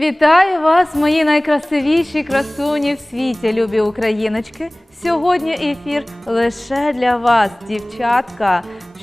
Вітаю вас, мої найкрасивіші красуні в світі, любі україночки. Сьогодні ефір лише для вас, дівчатка.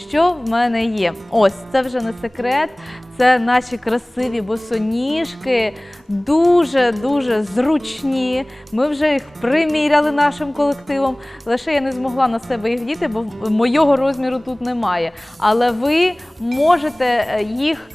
Що в мене є? Ось це вже не секрет. Це наші красиві босоніжки, дуже дуже зручні. Ми вже їх приміряли нашим колективом. Лише я не змогла на себе їх діти, бо мого розміру тут немає. Але ви можете е, їх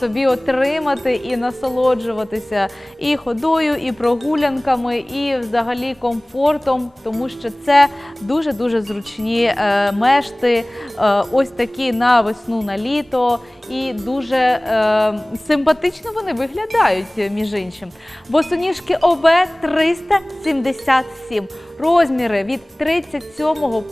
собі отримати і насолоджуватися і ходою, і прогулянками, і взагалі комфортом, тому що це дуже дуже зручні е, мешти, е, ось такі на весну, на літо, і дуже е, симпатично вони виглядають е, між іншим. Босоніжки ОБ 377. Розміри від 37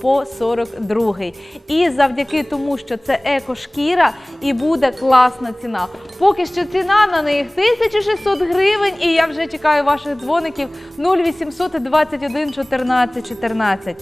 по 42. І завдяки тому, що це екошкіра і буде класна ціна. Поки що ціна на них 1600 гривень, і я вже чекаю ваших дзвоників 0800 21 14 14.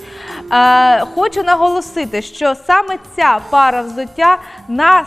Е, хочу наголосити, що саме ця пара взуття на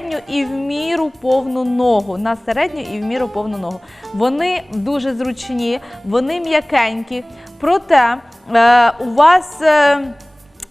середню і в міру повну ногу. На середню і в міру повну ногу. Вони дуже зручні, вони м'якенькі. Проте е, у вас. Е,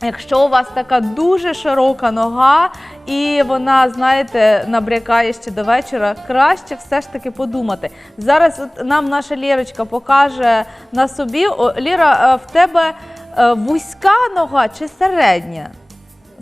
Якщо у вас така дуже широка нога, і вона, знаєте, набрякає ще до вечора, краще все ж таки подумати. Зараз от нам наша Лірочка покаже на собі. О, Ліра, е, в тебе е, вузька нога чи середня?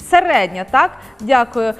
Середня, так? Дякую.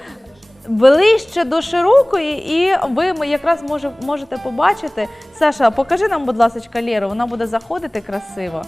Ближче до широкої, і ви якраз може, можете побачити. Саша, покажи нам, будь ласка, Ліру, вона буде заходити красиво.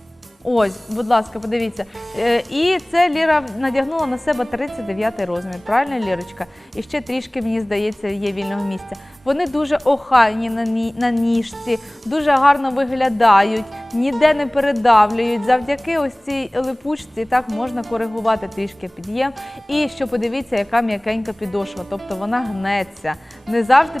Ось, будь ласка, подивіться. Е, І це Ліра надягнула на себе 39 розмір, правильно, Лірочка? І ще трішки, мені здається, є вільного місця. Вони дуже охайні на, ні- на ніжці, дуже гарно виглядають, ніде не передавлюють. Завдяки ось цій липучці так можна коригувати трішки під'єм. І що подивіться, яка м'якенька підошва, тобто вона гнеться. Не завжди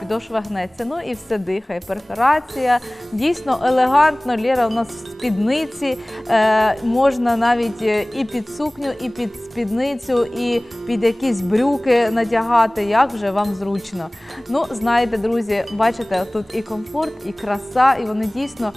підошва гнеться. Ну і все дихає. Перфорація. Дійсно елегантно. Ліра у нас в спідниці. Е, можна навіть е, і під сукню, і під спідницю, і під якісь брюки надягати, як вже вам зручно. Ну, знаєте, друзі, бачите, тут і комфорт, і краса, і вони дійсно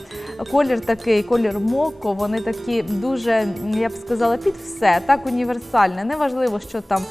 колір такий, колір моко, вони такі дуже, я б сказала, під все, так універсальне. Неважливо, що там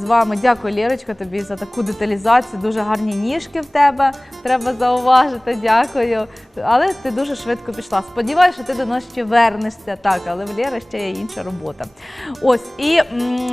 з вами. Дякую, Лєрочка, тобі за таку деталізацію. Дуже гарні ніжки в тебе. Треба зауважити. Дякую. Але ти дуже швидко пішла. Сподіваюся, що ти до нас ще вернешся. Так, але в Лєри ще є інша робота. Ось і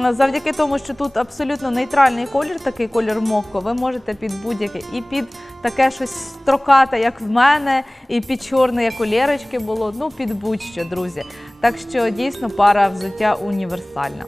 завдяки тому, що тут абсолютно нейтральний колір, такий колір моко, ви можете під будь-який і під таке щось строкате, як в мене, і під чорне, як у Лєрочки було. Ну під будь-що, друзі. Так що дійсно пара взуття універсальна.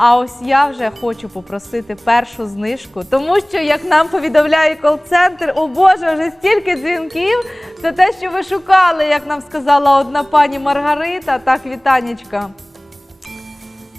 А ось я вже хочу попросити першу знижку, тому що, як нам повідомляє кол-центр, о Боже, вже стільки дзвінків. Це те, що ви шукали, як нам сказала одна пані Маргарита. Так, вітанечка.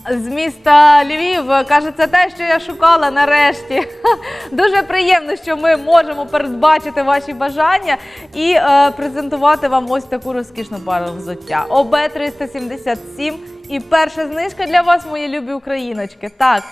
З міста Львів каже, це те, що я шукала нарешті. Дуже приємно, що ми можемо передбачити ваші бажання і е, презентувати вам ось таку розкішну пару взуття. ОБ 377. І перша знижка для вас, мої любі україночки. Так.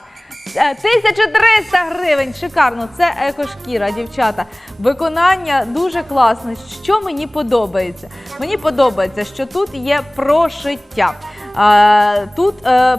е, 1300 гривень, шикарно, це екошкіра, дівчата. Виконання дуже класне. Що мені подобається? Мені подобається, що тут є прошиття. Е, Тут е,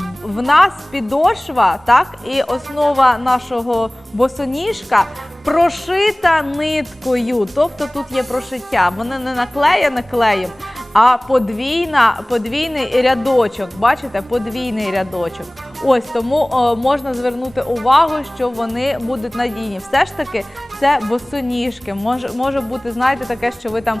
в нас підошва, так, і основа нашого босоніжка прошита ниткою. Тобто тут є прошиття. Воно не наклеєне клеєм, а подвійна, подвійний рядочок. Бачите, подвійний рядочок. Ось тому е, можна звернути увагу, що вони будуть надійні. Все ж таки, це босоніжки. Може, може бути, знаєте, таке, що ви там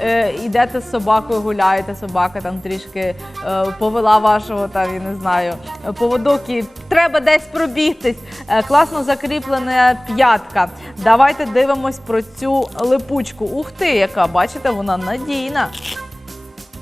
е, йдете з собакою, гуляєте, собака там трішки е, повела вашого там, я не знаю, поводок і треба десь пробігтись. Е, класно закріплена п'ятка. Давайте дивимось про цю липучку. Ух ти, яка, бачите, вона надійна.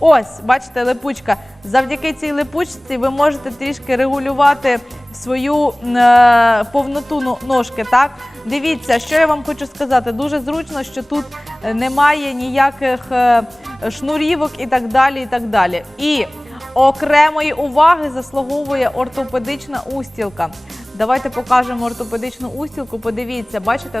Ось, бачите, липучка. Завдяки цій липучці ви можете трішки регулювати свою е, повноту ножки. Так, дивіться, що я вам хочу сказати. Дуже зручно, що тут е, немає ніяких е, шнурівок і так далі. І так далі. І окремої уваги заслуговує ортопедична устілка. Давайте покажемо ортопедичну устілку. Подивіться, бачите,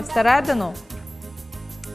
всередину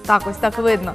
Так, ось так видно.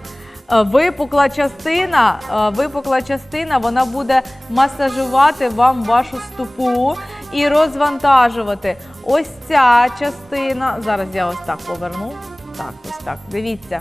Е, Випукла частина, е, випукла частина, вона буде масажувати вам вашу стопу і розвантажувати. Ось ця частина. Зараз я ось так поверну. Так, ось так. Дивіться.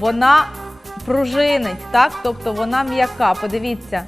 Вона пружинить, так? Тобто вона м'яка. Подивіться.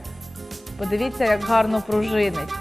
Подивіться, як гарно пружинить.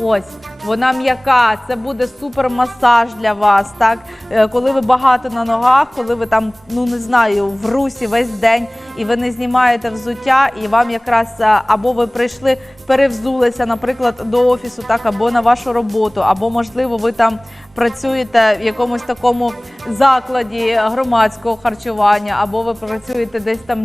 Ось, вона м'яка, це буде супер масаж для вас. Так, Е, коли ви багато на ногах, коли ви там, ну не знаю, в русі весь день і ви не знімаєте взуття, і вам якраз е, або ви прийшли, перевзулися, наприклад, до офісу, так, або на вашу роботу, або можливо ви там працюєте в якомусь такому закладі громадського харчування, або ви працюєте десь там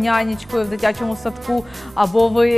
нянечкою в дитячому садку, або ви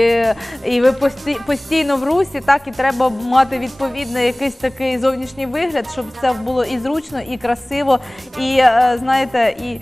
і ви пості- постійно в русі, так і треба мати відповідний якийсь такий зовнішній вигляд, щоб це було і зручно, і красиво, і е, знаєте, і,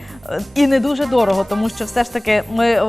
і не дуже дорого, тому що все ж таки ми е,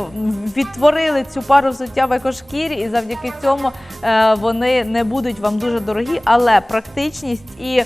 відтворили цю пару взуття в екошкірі, і завдяки цьому е, вони не будуть вам дуже дорогі, але практичність і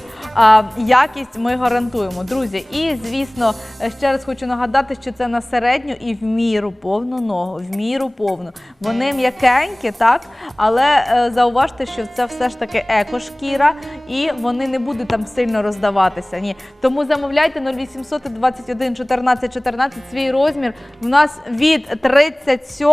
якість ми гарантуємо, друзі. І звісно, ще раз хочу нагадати, що це на середню і в міру повну ногу, в міру повну. Вони м'якенькі, так, але е, зауважте, що це все ж таки екошкіра, і вони не будуть там сильно роздаватися. Ні, тому замовляйте 0800 21 14 14 свій розмір. В нас від 37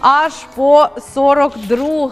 аж по 42.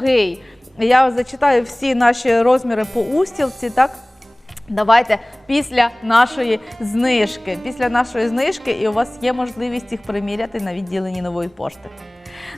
Я зачитаю всі наші розміри по устілці, так? Давайте після нашої знижки. Після нашої знижки, і у вас є можливість їх приміряти на відділенні нової пошти.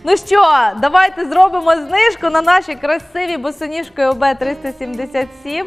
Ну що, давайте зробимо знижку на наші красиві босоніжки ОБ 377.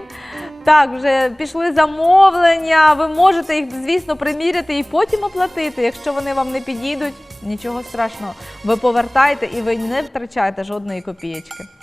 Так, вже пішли замовлення. Ви можете їх, звісно, приміряти і потім оплатити. Якщо вони вам не підійдуть, нічого страшного. Ви повертаєте і ви не втрачаєте жодної копієчки.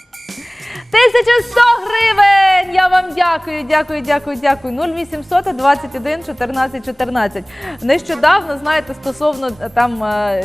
1100 гривень! Я вам дякую, дякую, дякую, дякую. 0800 21 14 14. Нещодавно, знаєте, стосовно е, там е,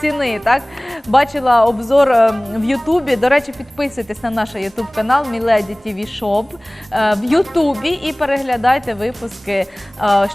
ціни, так бачила обзор е, в Ютубі. До речі, підписуйтесь на наш Ютуб канал Міледі Shop е, в Ютубі і переглядайте випуски, е,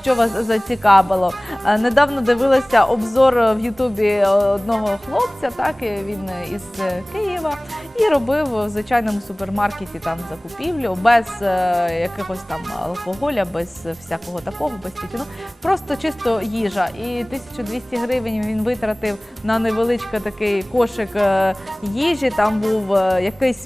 що вас зацікавило. Е, Недавно дивилася обзор в Ютубі одного хлопця, так він із е, Києва, і робив в звичайному супермаркеті там закупівлю без е, якогось там алкоголя, без всякого такого, без тютюну. Просто чисто їжа. І 1200 гривень він витратив на невеличкий такий кошик е, їжі. Там був е, якийсь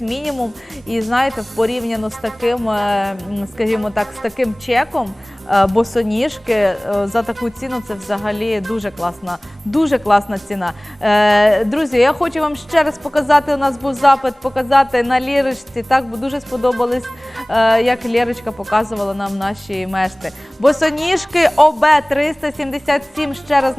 мінімум. І знаєте, порівняно з таким, е, скажімо так, з таким чеком. Е, Босоніжки е, за таку ціну це взагалі дуже класна, дуже класна ціна. Е, Друзі, я хочу вам ще раз показати. У нас був запит показати на лірочці. Так, бо дуже сподобались, е, як Лірочка показувала нам наші мешти. Босоніжки ОБ 377, ще раз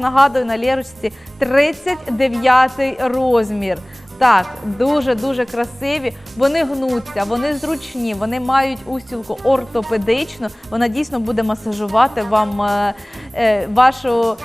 нагадую, на лірочці 39 розмір. Так, дуже дуже красиві. Вони гнуться, вони зручні, вони мають устілку ортопедичну. Вона дійсно буде масажувати вам е, е, вашу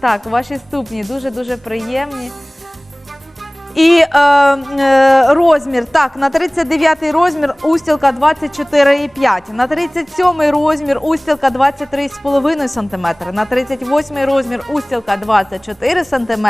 так, ваші ступні. Дуже дуже приємні. І е, е, розмір, так, на 39 розмір устілка 24,5, на 37 розмір устілка 23,5 см, на 38 розмір устілка 24 см,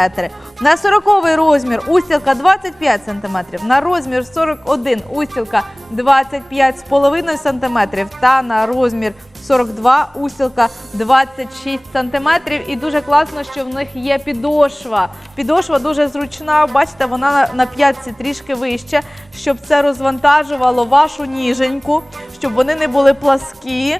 на 40 розмір устілка 25 см, на розмір 41 устілка 25,5 см та на розмір 42, устілка 26 сантиметрів. І дуже класно, що в них є підошва. Підошва дуже зручна. Бачите, вона на- п'ятці трішки вище, щоб це розвантажувало вашу ніженьку, щоб вони не були пласкі.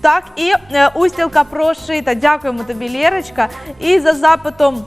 Так, і е, устілка прошита. Дякуємо тобі, Лєрочка. І за запитом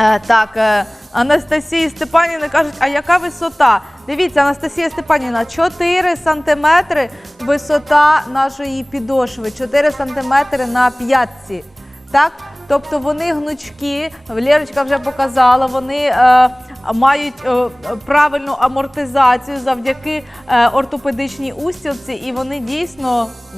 Е, так, е, Анастасії Степанівни кажуть, а яка висота? Дивіться, Анастасія Степанівна, 4 сантиметри висота нашої підошви, 4 сантиметри на п'ятці. Так? Тобто вони гнучкі, Лєрочка вже показала, вони е, мають е, правильну амортизацію завдяки е, ортопедичній устілці, і вони дійсно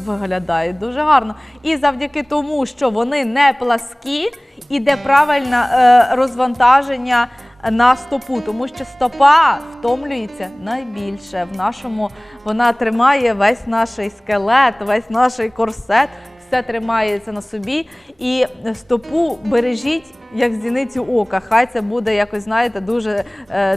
виглядають дуже гарно. І завдяки тому, що вони не пласкі, іде правильне е, розвантаження на стопу, тому що стопа втомлюється найбільше в нашому. Вона тримає весь наш скелет, весь наш корсет. все тримається на собі. І стопу бережіть як зіницю ока. Хай це буде якось, знаєте, дуже е,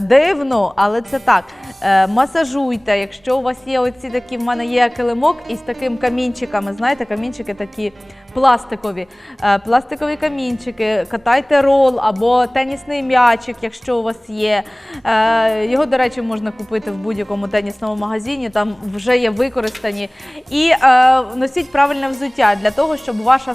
дивно, але це так. Е, масажуйте, якщо у вас є оці такі, в мене є килимок із таким камінчиками. Знаєте, камінчики такі пластикові. Е, пластикові камінчики, катайте рол або тенісний м'ячик, якщо у вас є. Е, його, до речі, можна купити в будь-якому тенісному магазині, там вже є використані. І е, носіть правильне взуття для того, щоб ваша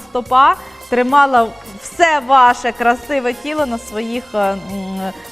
стопа тримала все ваше красиве тіло на своїх, е,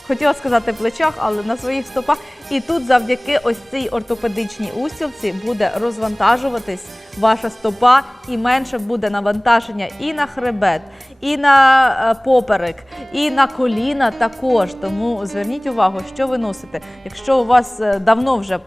хотіла сказати плечах, але на своїх стопах. І тут завдяки ось цій ортопедичній устілці буде розвантажуватись ваша стопа і менше буде навантаження і на хребет, і на е, поперек, і на коліна також. Тому зверніть увагу, що ви носите. Якщо у вас е, давно вже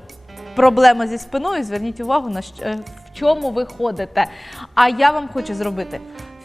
проблема зі спиною, зверніть увагу на в чому ви ходите. А я вам хочу зробити.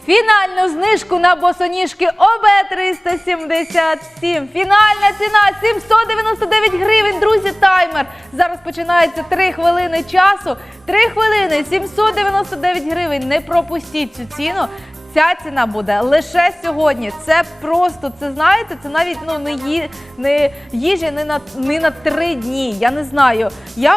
Фінальну знижку на босоніжки ОБ 377. Фінальна ціна 799 гривень. Друзі, таймер. Зараз починається 3 хвилини часу. 3 хвилини 799 гривень. Не пропустіть цю ціну. Ця ціна буде лише сьогодні. Це просто, це знаєте, це навіть ну не ї, не їжі не на не на три дні. Я не знаю. Я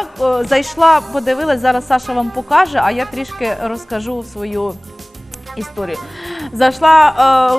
е, зайшла, подивилась, зараз Саша вам покаже, а я трішки розкажу свою історію. Зайшла,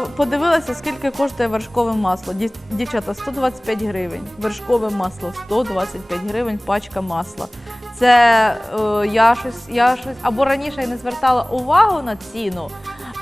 е, подивилася, скільки коштує вершкове масло. Дів- Дівчата, 125 гривень. Вершкове масло 125 гривень, пачка масла. Це е, я щось, я щось або раніше я не звертала увагу на ціну.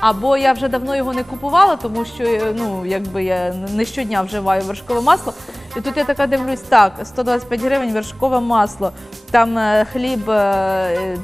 Або я вже давно його не купувала, тому що е, ну якби я не щодня вживаю вершкове масло. І тут я така дивлюсь, так, 125 гривень вершкове масло, там хліб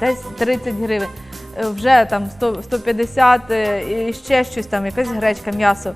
десь 30 гривень, вже там 100, 150 е, і ще щось там, якась гречка, м'ясо.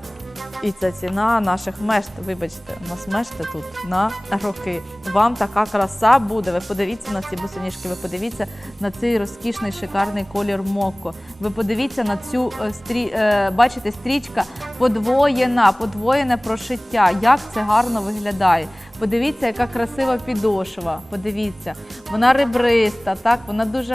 І це ціна наших мешт. Вибачте, у нас мешти тут на роки. Вам така краса буде. Ви подивіться на ці босоніжки, ви подивіться на цей розкішний шикарний колір моко. Ви подивіться на цю е, стрі... е, бачите, стрічка подвоєна, подвоєне прошиття. Як це гарно виглядає. Подивіться, яка красива підошва. Подивіться, вона ребриста, так, вона дуже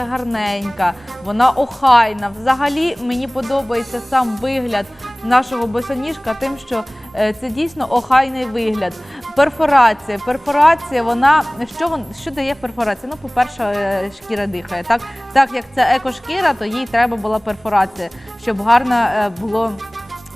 гарненька, вона охайна. Взагалі мені подобається сам вигляд нашого босоніжка, тим, що е, це дійсно охайний вигляд. Перфорація. Перфорація, вона що вон що дає перфорація? Ну, по-перше, е, шкіра дихає. Так, так як це екошкіра, то їй треба була перфорація, щоб гарно е, було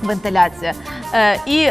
вентиляція. І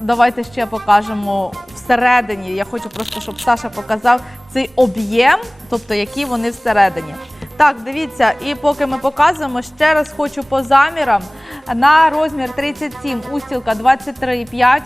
давайте ще покажемо всередині. Я хочу просто, щоб Саша показав цей об'єм, тобто які вони всередині. Так, дивіться, і поки ми показуємо, ще раз хочу по замірам. На розмір 37 устілка 23,5.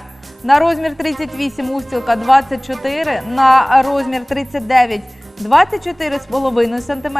На розмір 38 устілка 24, на розмір 39 24,5 см,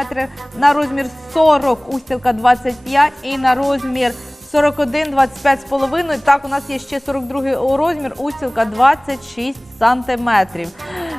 на розмір 40 устілка 25 і на розмір 41, 25,5. Так, у нас є ще 42 розмір, устілка 26 сантиметрів.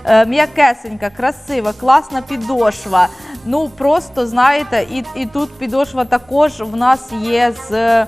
Е, М'якесенька, красива, класна підошва. Ну просто знаєте, і, і тут підошва також в нас є з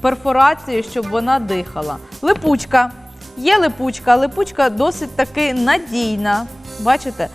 перфорацією, щоб вона дихала. Липучка. Є липучка, липучка досить таки надійна. Бачите?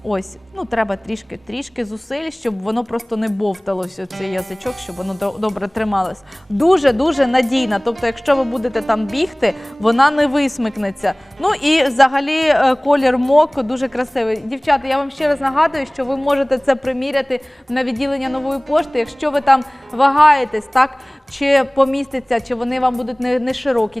Ось, ну треба трішки, трішки зусиль, щоб воно просто не бовталося, цей язичок, щоб воно добре трималось. Дуже дуже надійна. Тобто, якщо ви будете там бігти, вона не висмикнеться. Ну і взагалі е, колір моко дуже красивий. Дівчата, я вам ще раз нагадую, що ви можете це приміряти на відділення нової пошти. Якщо ви там вагаєтесь, так чи поміститься, чи вони вам будуть не, широкі,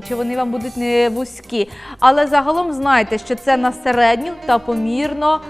чи вони вам будуть не вузькі. Але загалом знайте, що це на середню та помірно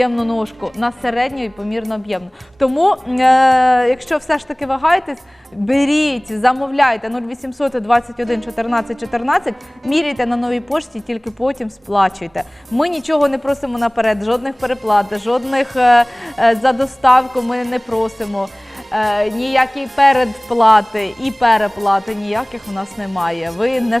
об'ємну ножку. На середню і помірно об'ємну. Тому, е, якщо все ж таки вагаєтесь, беріть, замовляйте 0800 21 14 14, міряйте на новій пошті, тільки потім сплачуйте. Ми нічого не просимо наперед, жодних переплат, жодних е, е, за доставку ми не просимо. Е, ніякі передплати і переплати ніяких у нас немає. Ви не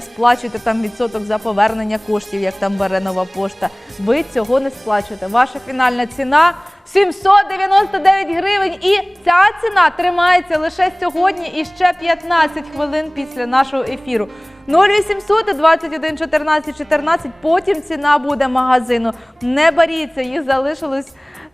сплачуєте там відсоток за повернення коштів, як там бере нова пошта. Ви цього не сплачуєте. Ваша фінальна ціна 799 гривень. І ця ціна тримається лише сьогодні і ще 15 хвилин після нашого ефіру. 0800 21 14 14, потім ціна буде магазину. Не боріться, їх залишилось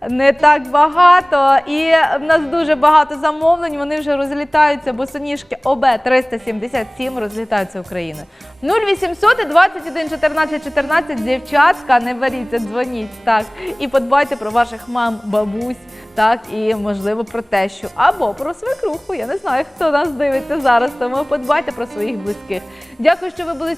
не так багато. І в нас дуже багато замовлень, вони вже розлітаються, бо соніжки ОБ 377 розлітаються Україною. 0800 21 14 14, дівчатка, не боріться, дзвоніть, так. І подбайте про ваших мам, бабусь, так, і можливо про тещу. Або про свекруху. Я не знаю, хто нас дивиться зараз, тому подбайте про своїх близьких. Дякую, що ви були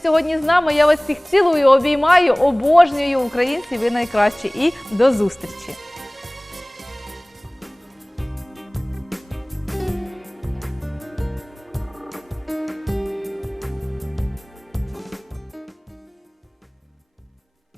сьогодні з нами. Я вас всіх цілую, обіймаю, обожнюю українці. Ви найкращі. І до зустрічі!